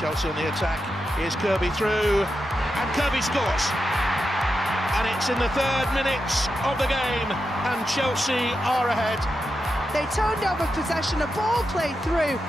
Chelsea on the attack. Here's Kirby through, and Kirby scores. And it's in the third minute of the game, and Chelsea are ahead. They turned over possession, a ball played through,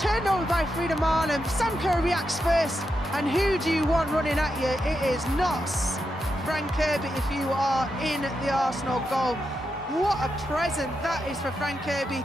turned over by Frida Maanum. Sam Kerr reacts first, and who do you want running at you? It is not Fran Kirby if you are in the Arsenal goal. What a present that is for Fran Kirby.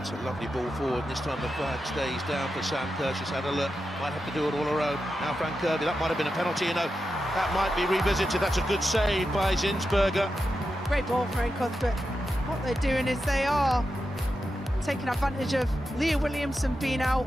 It's a lovely ball forward, and this time the flag stays down for Sam Kerr. She's had a look, might have to do it all her own. Now Fran Kirby, that might have been a penalty, you know. That might be revisited. That's a good save by Zinsberger. Great ball from Ray Cuthbert. What they're doing is they are taking advantage of Leah Williamson being out.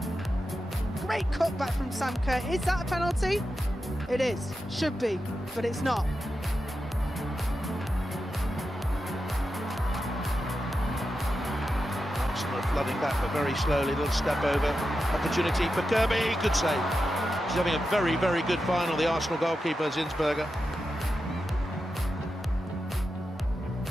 Great cutback from Sam Kerr. Is that a penalty? It is. Should be, but it's not. Arsenal flooding back, but very slowly. Little step over. Opportunity for Kirby. Good save. She's having a very, very good final, the Arsenal goalkeeper, Zinsberger.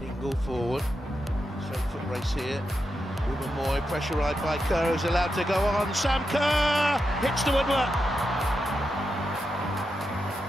Ingle forward. Straight foot race here. Wubben-Moy, pressurised by Kerr, is allowed to go on. Sam Kerr hits the woodwork.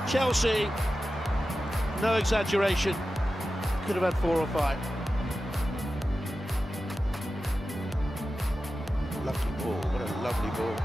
Chelsea, no exaggeration, could have had four or five. Lovely ball, what a lovely ball.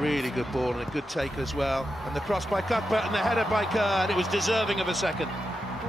Really good ball and a good take as well. And the cross by Cuthbert and the header by Kerr, and it was deserving of a second.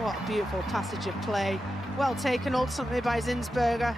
What a beautiful passage of play. Well taken ultimately by Zinsberger.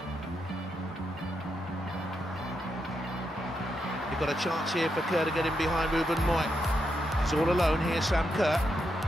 You've got a chance here for Kerr to get in behind Wubben-Moy. He's all alone here, Sam Kerr.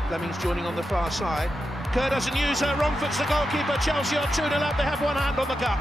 Fleming's joining on the far side. Kerr doesn't use her, wrong foot's the goalkeeper. Chelsea are 2 0 up, they have one hand on the cup.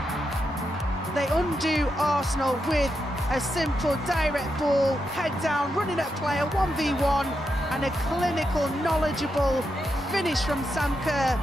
They undo Arsenal with a simple direct ball, head down, running at player, 1v1, and a clinical, knowledgeable finish from Sam Kerr.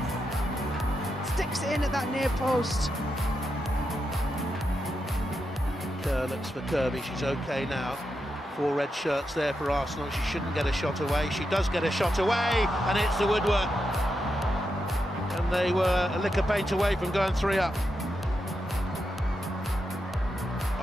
Sticks it in at that near post. Kerr looks for Kirby, she's okay now. Four red shirts there for Arsenal, she shouldn't get a shot away. She does get a shot away, and it's the woodwork. And they were a lick of paint away from going three up.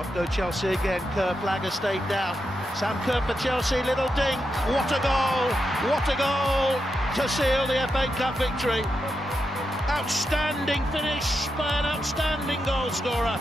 Up go Chelsea again, Kerr flag has stayed down. Sam Kerr for Chelsea, little dink. What a goal! What a goal to seal the FA Cup victory. Outstanding finish by an outstanding goal scorer.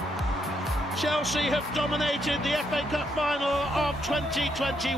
Chelsea have dominated the FA Cup final of 2021.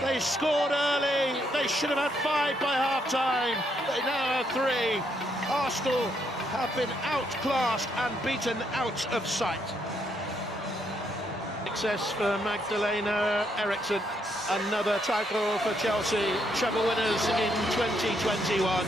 They scored early. They should have had five by half time. They now have three. Arsenal have been outclassed and beaten out of sight. Success for Magdalena Eriksson. Another title for Chelsea. Treble winners in 2021.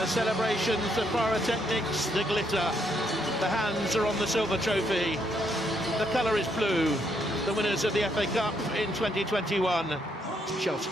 The celebrations, the pyrotechnics, the glitter. The hands are on the silver trophy. The colour is blue. The winners of the FA Cup in 2021, Chelsea.